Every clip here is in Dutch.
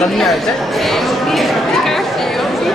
er niet uit, hè? Die kaart van Josie.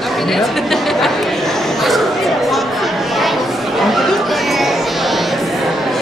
Snap je dit?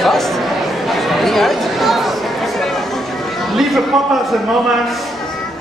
Vast? Niet uit? Lieve papa's en mama's,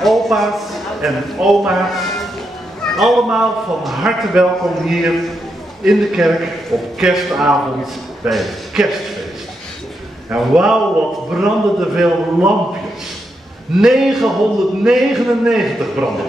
opa's en oma's, allemaal van harte welkom hier in de kerk op kerstavond bij het kerstfeest. En wauw, wat branden er veel lampjes. 999 branden.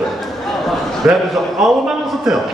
We hebben ze allemaal geteld.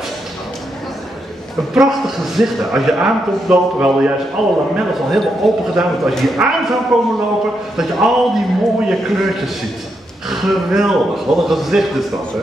Een prachtig gezicht. Als je aankomt lopen, wel juist alle lamellen al helemaal open gedaan. Want als je hier aan zou komen lopen, dat je al die mooie kleurtjes ziet. Geweldig, wat een gezicht is dat hè.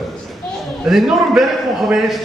Een enorm werk van geweest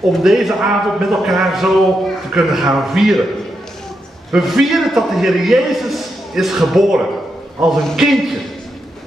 om deze avond met elkaar zo te kunnen gaan vieren. We vieren dat de Heer Jezus is geboren als een kindje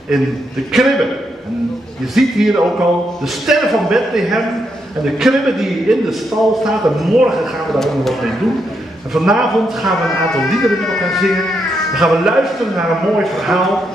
in de kribbe. En je ziet hier ook al de ster van Bethlehem en de kribbe die in de stal staat. En morgen gaan we daar nog wat mee doen. En vanavond gaan we een aantal liederen met elkaar zingen. Dan gaan we luisteren naar een mooi verhaal.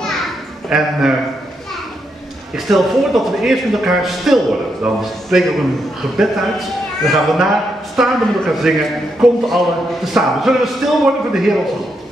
En eh, ik stel voor dat we eerst met elkaar stil worden. Dan spreek ik een gebed uit. Dan gaan we daarna staande met elkaar zingen. Komt allen te samen. Zullen we stil worden voor de Heer ons God?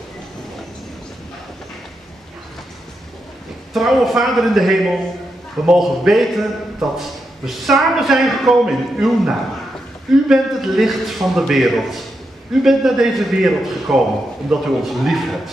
Trouwe Vader in de hemel, we mogen weten dat we samen zijn gekomen in uw naam. U bent het licht van de wereld. U bent naar deze wereld gekomen omdat u ons lief hebt.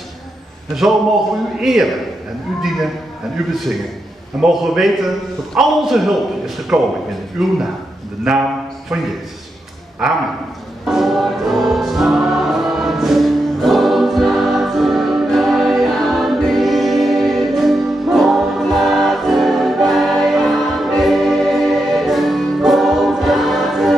En zo mogen we u eren en u dienen en u bezingen. En mogen we weten dat al onze hulp is gekomen in uw naam, in de naam van Jezus. Amen.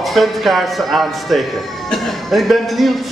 Adventkaarsen aansteken. En ik ben benieuwd,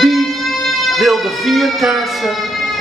wie wil de vier kaarsen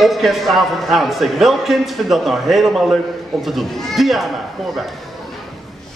op kerstavond aansteken? Welk kind vindt dat nou helemaal leuk om te doen? Diana, kom erbij.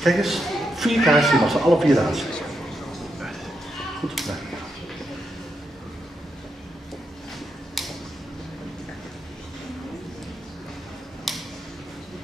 Kijk eens, vier kaarsen, je mag ze alle vier aansteken. Goed gedaan.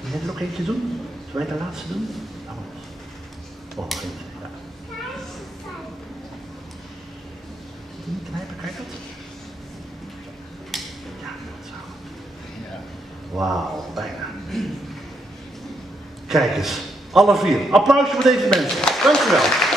Wil jij er nog eentje doen? Zullen wij de laatste doen? Nou, Oh, eentje, ja. Zit die knijpen, kijk dat? Ja, dat zou goed. Wauw, bijna. Kijk eens, alle vier. Applausje voor deze mensen. Dankjewel.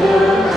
over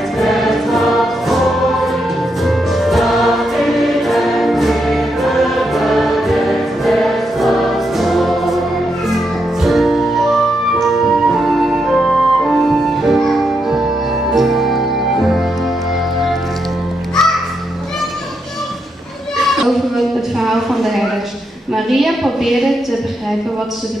Maria probeerde te begrijpen wat, ze,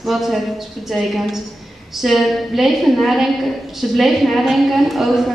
wat het betekent. Ze bleef, nadenken, ze bleef nadenken over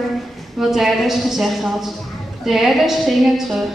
wat de herders gezegd had. De herders gingen terug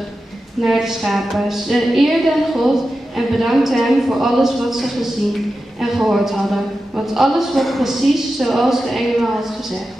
naar de schapen. Ze eerden God en bedankten hem voor alles wat ze gezien en gehoord hadden. Want alles was precies zoals de engel had gezegd.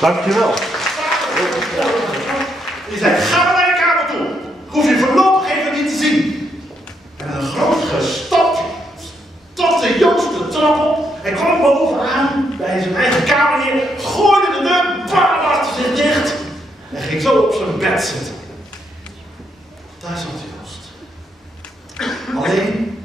Dankjewel. Die zei, ga maar naar je kamer toe. Ik hoef je voorlopig even niet te zien. En een groot gestapje tot de Joosten trap op. Hij kwam bovenaan bij zijn eigen kamer neer, gooide de deur, bam, achter zich dicht. En ging zo op zijn bed zitten. Daar zat Joost. Alleen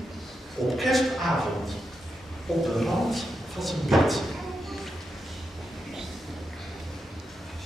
op kerstavond op de rand van zijn bed.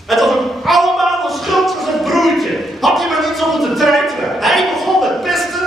Het was een allemaal de schuld van zijn broertje. Had hij maar niet zo moeten treiteren. Hij begon met pesten.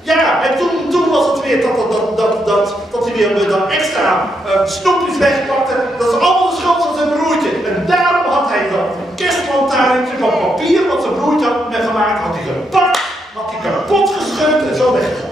Ja, en toen, toen was het weer dat, dat, dat, dat, dat, hij weer dan extra uh, snoepjes wegpakte. Dat is allemaal de schuld van zijn broertje. En daarom had hij dat kerstlantaarntje van papier wat zijn broertje had meegemaakt, had hij gepakt, had hij kapot geschud en zo weggegooid.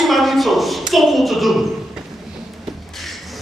Hij maar niet zo stom moeten doen.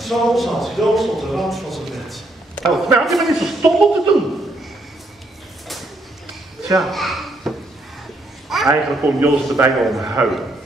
Zo zat Joost op de rand van zijn bed. Nou, had hij maar niet zo stom moeten doen. Tja, eigenlijk kon Joost er bijna om huilen.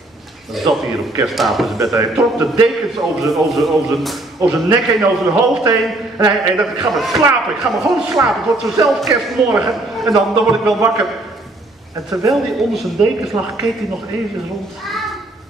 Dan zat hij hier op kersttafel in zijn bed hij trok de dekens over zijn, over zijn, over zijn, over zijn nek heen, over zijn hoofd heen. En hij, dacht, ik ga maar slapen, ik ga maar gewoon slapen. Het wordt zo zelf kerstmorgen en dan, dan word ik wel wakker. En terwijl hij onder zijn dekens lag, keek hij nog even rond.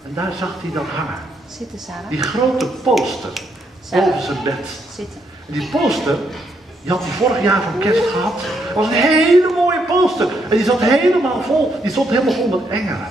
En daar zag hij dat hangen. Zitten, Sarah. Die grote poster Sarah. boven zijn bed. Zitten. En die poster, die had hij vorig jaar van kerst gehad. Dat was een hele mooie poster. En die zat helemaal vol. Die stond helemaal vol met engelen.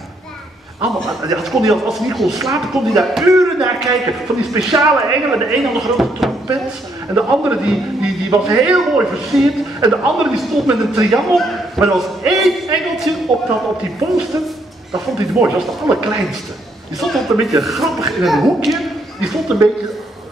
Allemaal, ja, als, kon hij, als hij niet kon slapen, kon hij daar uren naar kijken. Van die speciale engelen. De een had een grote trompet. En de andere die, die, die was heel mooi versierd. En de andere die stond met een triangel. Maar er was één engeltje op, dat, op die poster. Dat vond hij het mooi. Dat was de allerkleinste. Die stond altijd een beetje grappig in een hoekje. Die stond een beetje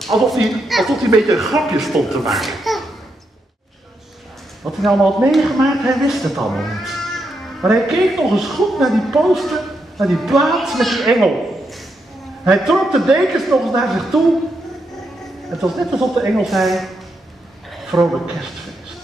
alsof hij, alsof hij een beetje een grapje stond te maken. Wat hij allemaal had meegemaakt, hij wist het allemaal niet. Maar hij keek nog eens goed naar die poster, naar die plaats met die engel. Hij trok de dekens nog eens naar zich toe. Het was net alsof de engel zei, vrolijk kerstfeest.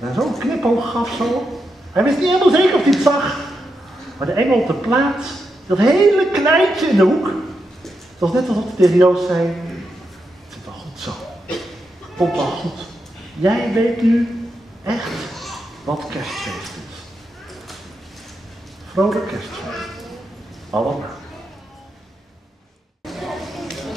En zo'n knipoog gaf zo. Hij wist niet helemaal zeker of hij het zag. Maar de engel op de plaats, dat hele kleintje in de hoek. Het was net alsof hij tegen Joost zei, het zit wel goed zo. Komt wel goed. Jij weet nu echt wat kerstfeest is. Vrolijk kerstfeest. Allemaal.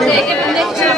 Nee, ik heb netjes